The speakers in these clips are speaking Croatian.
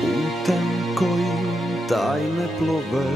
Putem kojim tajne plove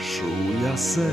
šulja se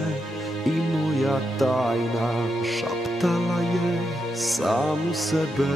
i moja tajna šaptala je samu sebe.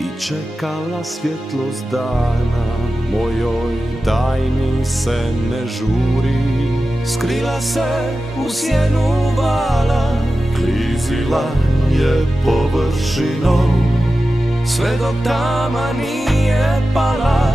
I čekala svjetlost dana mojoj tajni se ne žuri. Skrila se u sjenu Klizila je površinom. Sve dok tama nije pala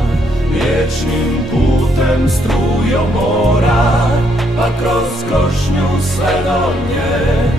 Vječnim putem strujom mora Pa kroz krošnju sve do nje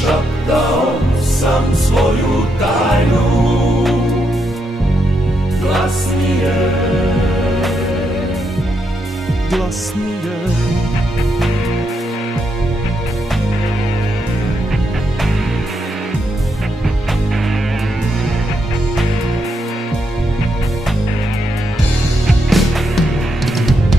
Šaptao sam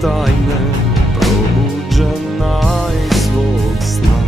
Tajne, probuđena iz svog sna.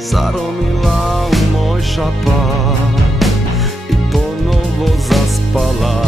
Zaromila u moj šapa i ponovo zaspala.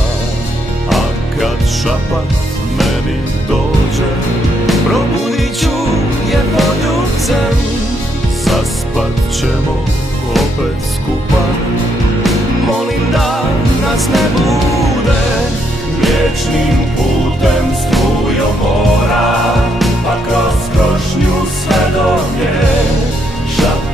A kad šapat meni dođe, probudit ću je poljubcem. Zaspat ćemo opet skupa, molim da nas ne bude.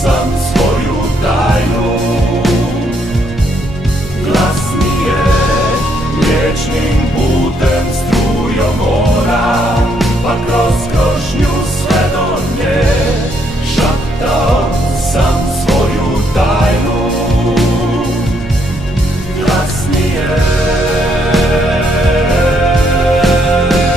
some